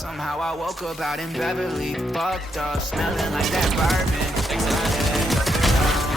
Somehow I woke up out in Beverly, fucked up, smelling like that bourbon.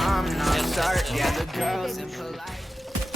I'm not certain. Yeah, the girls in polite.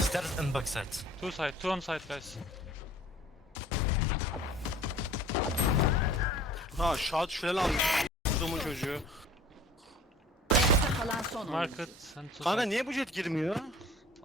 Stairs and backside. Two side, two on side guys. Ha shot falan almış. Kudumun çocuğu. kalan son oyuncu. Market and two Kanka side. niye bu jet girmiyor?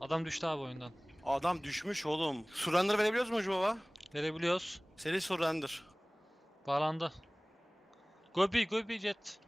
Adam düştü abi oyundan. Adam düşmüş oğlum. Surrender verebiliyoruz mu acaba? Verebiliyoruz. Seri surrender. Bağlandı. Go B, go B jet.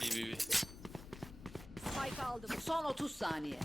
B, B, B. Spike aldım. Son 30 saniye.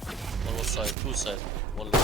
One side, two side. One low.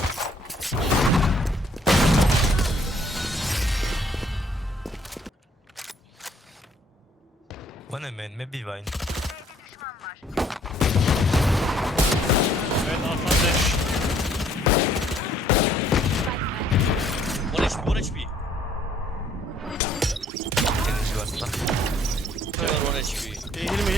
One main, maybe vine.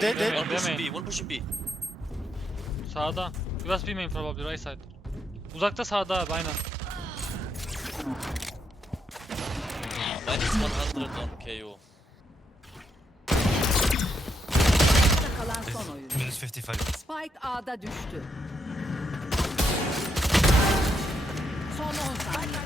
Sage. Bir de de. Demeyin, One pushing. B, one pushing B. Sağda. You must be main probably right side. Uzakta sağda abi aynen. Minus 100 on KO. kalan son oyuncu. Minus 55. Spike A'da düştü. Son 10 saniye.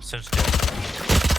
Search was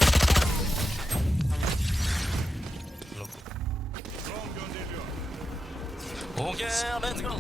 Okay, let's go.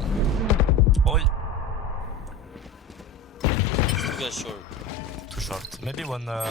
Oy, You guys short. too short. Maybe one. Uh,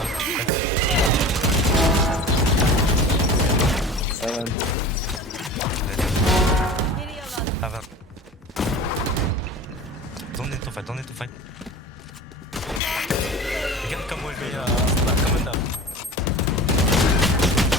Heaven. Don't need to fight. Don't need to fight. You can come with me. Uh, come down.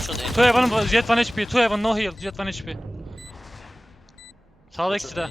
Shot A. Two heaven, jet 1 HP. Two heaven, no heal. Jet 1 HP. Sağda ikisi de.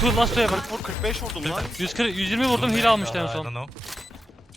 Two last two heaven. Vur 45 vurdum lan. 140, 120 vurdum heal almıştı en I don't son. know.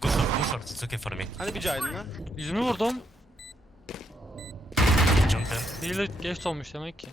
Go short. Go short. It's okay for me. Hani bir caydın lan? 120 vurdum. Jump in. Heal'ı geç olmuş demek ki.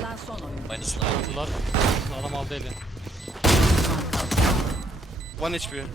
Kalan son oyuncu. Minus 9. Bunlar adam aldı eli. 1 HP.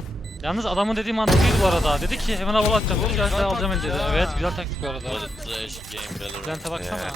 Yalnız adamın dediği mantıklıydı bu arada. Dedi ki hemen havalı atacak. Oğlum gel alacağım eli dedi. Evet güzel taktik bu arada. Plante baksana. Yeah.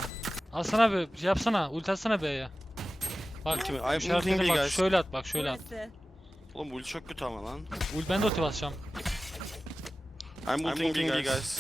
Alsana bir şey yapsana. Ulti atsana B'ye. Bak. Ulti mi? I'm ulting bak. guys. Şöyle at bak şöyle at. Oğlum bu ulti çok kötü ama lan. Ult ben de ulti basacağım. I'm ulting B guys.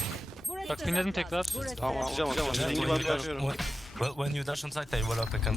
Bak pinledim tekrar. Tamam atacağım atacağım. When you dash- atıyorum. when- when- When you dash on site, I will up. I can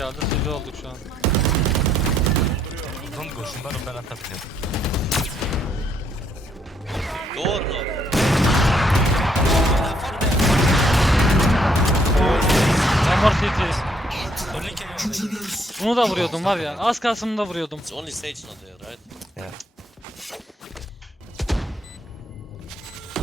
geldi. Sizce olduk şu an. Don't go. Şunları ben atabilirim. Go or no? One more CT. Bunu da vuruyordum var ya. Az kalsın bunu da vuruyordum. It's only Sage not there, right? Yeah.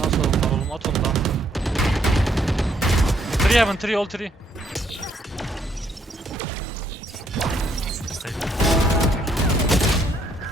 Nasıl oğlum at onu da. 3 heaven 3 all 3.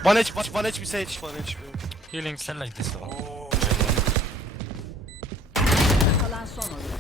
1 HP 1 HP Sage. 1 HP. Healing. Stay like this though. Kalan son oyuncu.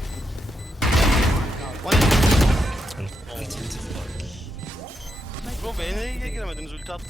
1 HP. Bro B'ye giremediniz ulti attık.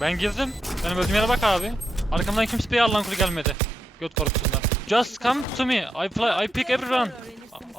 Ben girdim. Benim öldüğüm yere bak abi. Arkamdan kim spray Allah'ın kulu gelmedi. Göt korkusundan. Just come to me. I fly, I pick everyone.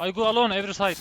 I go alone every side.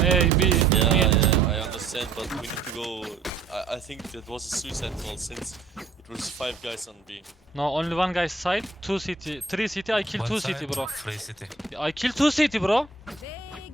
A, B, Yeah, me. yeah, I understand, but we need to go. I, I think that was a suicide call since it was five guys on B. No, only one guy side, two city, three city. I kill One two side, city, bro. Three city. I kill two city, bro.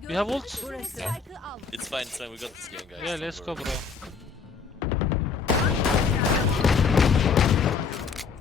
We have ult. It's fine, it's fine. We got this game, guys. Yeah, don't let's go, worry. bro.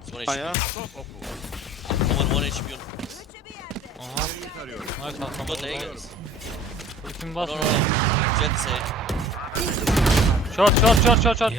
It's one HP. ya. Someone one HP on. Aha. Nice atlam. got A guys. Ultim No, bas. no, no. Jet Sage. Short, short, short, short, short.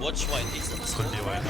Watch white, he's on the Could be white.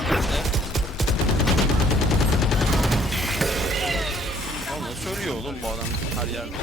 Valla sörüyor oğlum bu adam her yerde.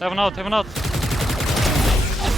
Heaven out, heaven out.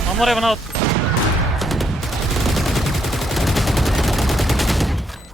One more heaven out.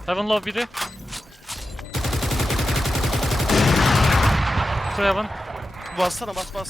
Heaven low biri. Two heaven. Bassana bas bas.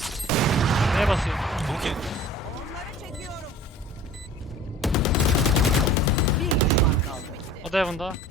Neye basıyor? Kaldı. O da heaven'da. Nice.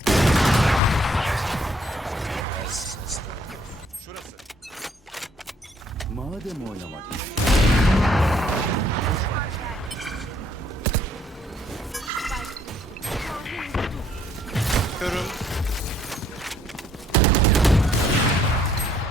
Madem oynamak Körüm.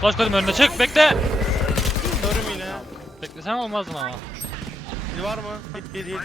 Flash koydum önüne çık bekle. Körüm yine. Beklesem olmazdım ama. Bir var mı? Bir hit.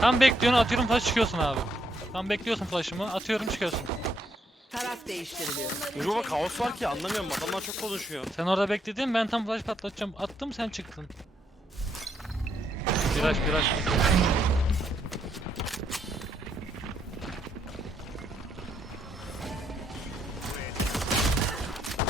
Tam bekliyorsun atıyorum flash çıkıyorsun abi. Tam bekliyorsun flash'ımı atıyorum çıkıyorsun. Değiştiriliyor. Ucuma kaos var ki anlamıyorum adamlar çok konuşuyor. Sen orada bekledin ben tam flash patlatacağım. Attım sen çıktın. Viraj viraj.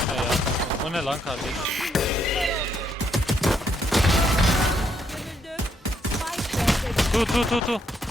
He ya. O ne lan kardeş? Tu tu tu tu.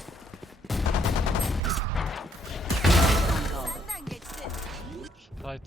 Right.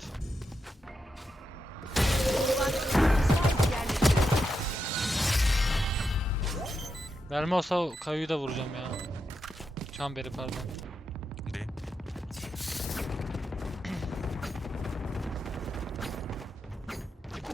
Verme olsa o kayıyı da vuracağım ya. Çamberi pardon. B.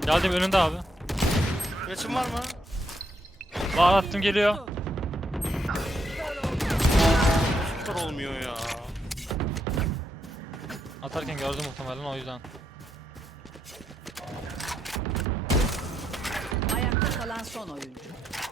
Geldim önünde abi. Geçim var mı? Bağ attım geliyor. Süper olmuyor ya. Atarken gördüm muhtemelen o yüzden. Ayakta kalan son oyuncu.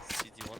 CD1.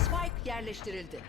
Spike yerleştirildi.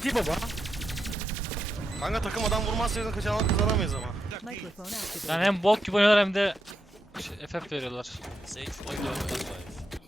NT baba. Kanka takım adam vurmazsaydın kaçan kazanamayız ama. Yani hem bok gibi oynuyorlar hem de şey, FF veriyorlar. Sage 1.5.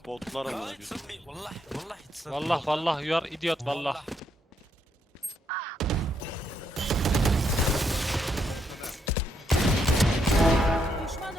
Botlar ama. Vallah vallah you are idiot vallah. Düşman.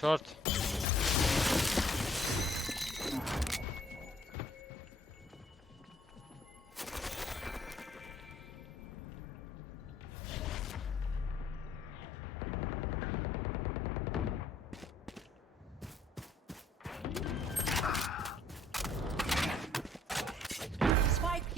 Short.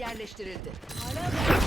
Yerleştirildi. Ayakta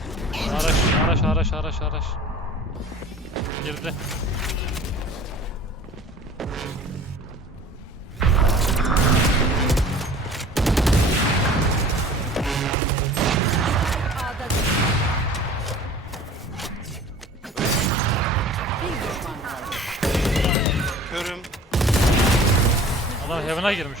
Heaven'a girmiş.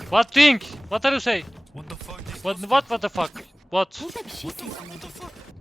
What doing? What are you say? What the fuck? What what what the fuck? What?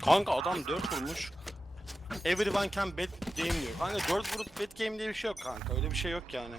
Kanka adam 4 vurmuş. Everyone can bet game diyor. Kanka 4 vurup bet game diye bir şey yok kanka. Öyle bir şey yok yani.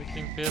Looking bir.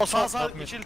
O sağ sağ Atmayın. içil.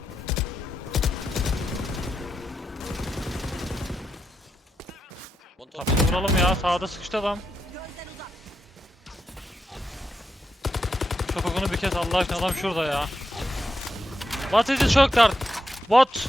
vuralım ya. Sağda sıkıştı adam. Şofakonu bir kez Allah aşkına adam şurada ya. What is the shock dart? What?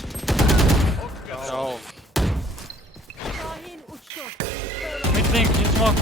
Ya. Midlink, smoke.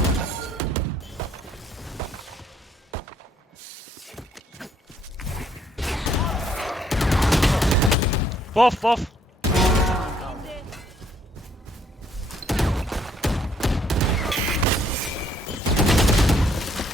Buff, buff.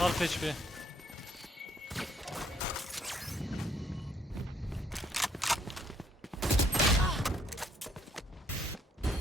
Half HP.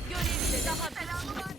Görevde daha bitmedi.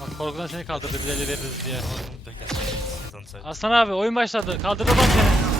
Bak korkudan seni kaldırdı biz ele veririz diye. Aslan abi oyun başladı. Kaldırdı bak seni.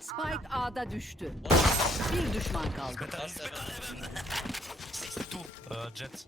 Spike A'da düştü. Bir düşman kaldı. Uh, jet.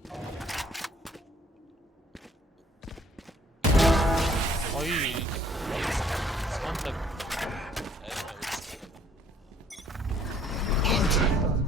Ay. Antak.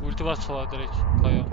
Ulti bas sola direkt. B'de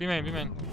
Bilmeyin bilmeyin.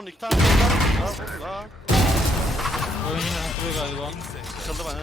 Lan iki tane vur lan. Vur lan. Oyun yine galiba. Kıldı bana.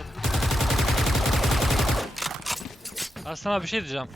Aslan abi bir şey diyeceğim.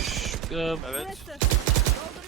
Şş, e, Evet.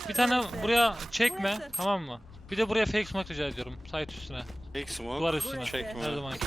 bir tane buraya çekme tamam mı? Bir de buraya fake smoke rica ediyorum. Site üstüne. Fake smoke. Duvar üstüne. Çekme. Her zamanki.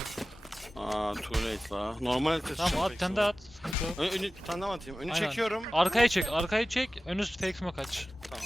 Aa too late la. Normal test. Tamam at tane de at. Sıkıntı yok. Önü, önü, bir tane daha mı atayım? Önü Aynen. çekiyorum. Arkayı çek, arkayı çek. Önü fake smoke aç. Tamam.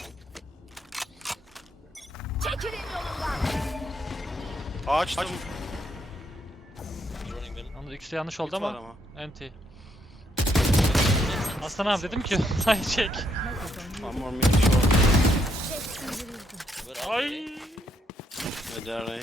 Çekilin yolumdan. Açtım. Running them. Yalnız ikisi yanlış oldu var ama. Anti. Aslan abi dedim ki sayı çek. One more mid short. Where are Ay. they? Ve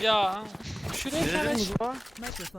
Ya. Şuraya bir Ne tane dedin bu?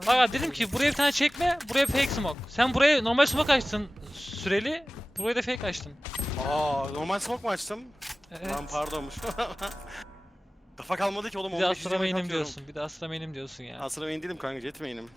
Bak dedim ki buraya bir tane çekme, buraya fake smoke. Sen buraya normal smoke açtın süreli, buraya da fake açtın. Aa normal smoke mu açtım? Evet. Lan pardonmuş. Kafa kalmadı ki oğlum. Bir de 15 Astra main'im diyorsun, bir de Astra main'im diyorsun ya. Astra main değilim kanka jet main'im.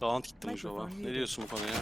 Dağınt gittim bu şova. Ne diyorsun bu konuya?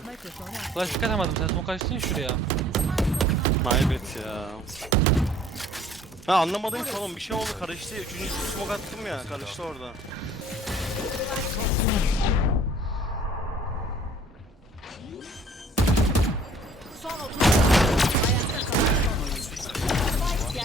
Flash dikkat atamadım, sen smoke açtın ya şuraya. Maybet ya. Ha anlamadım ki oğlum bir şey oldu karıştı. Üçüncü smoke attım ya karıştı orada. son 30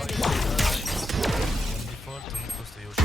Spike yerleştirildi. Default and close to Yoshi.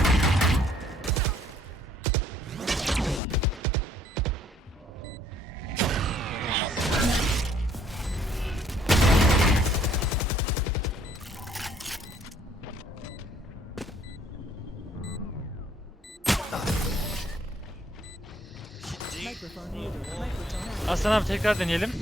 Aslan abi tekrar deneyelim.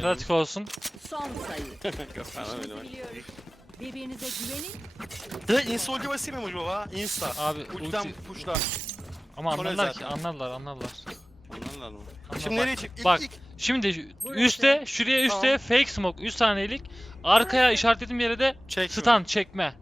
Pratik olsun. Son sayı. Kafana öyle bak. Birbirinize güvenin. Direkt insta ulti basayım mı baba? Insta. Abi Ultiden ulti pushla. ama Sonra anlarlar ki, zaten. anlarlar, anlarlar. Anladın mı? Anlar, Şimdi bak. nereye? İlk, Bak. ilk. Şimdi üste, şuraya üste fake smoke 3 saniyelik. Arkaya işaretlediğim yere de Çek. stun çekme.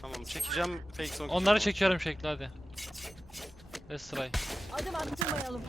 Tamam çekeceğim fake smoke. Onları çekiyorum şekli hadi. Let's try. Adım attırmayalım.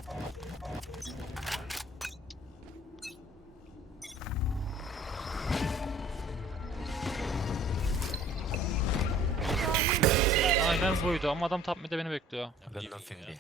Buydu ama adam top mid'de beni bekliyor. Got nothing B.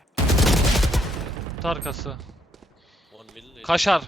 Kutu arkası. One is Kaşar.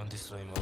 One destroy more.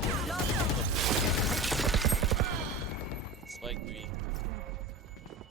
Spike B.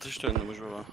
Dış döndümüş baba.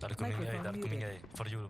They're coming A, they're coming A. For you,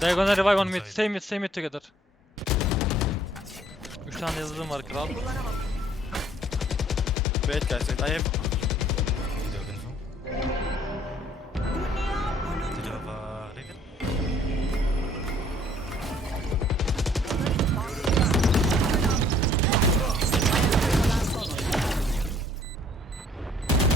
They're gonna revive on mid. Stay mid, stay mid together. 3 tane yazılım var kral. Wait guys wait. I have? Did you Raven?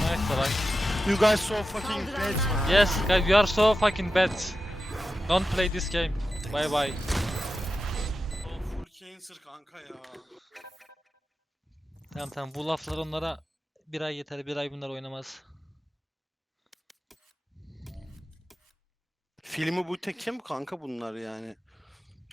Nice try. You guys so fucking bad man. Yes, guys, you are so fucking bad. Don't play this game. Bye bye. Oh, full cancer kanka ya. Tamam tamam bu laflar onlara bir ay yeter. Bir ay bunlar oynamaz. filmi bu tek kim kanka bunlar yani.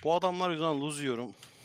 Bu adamlar yüzünden lose yiyorum.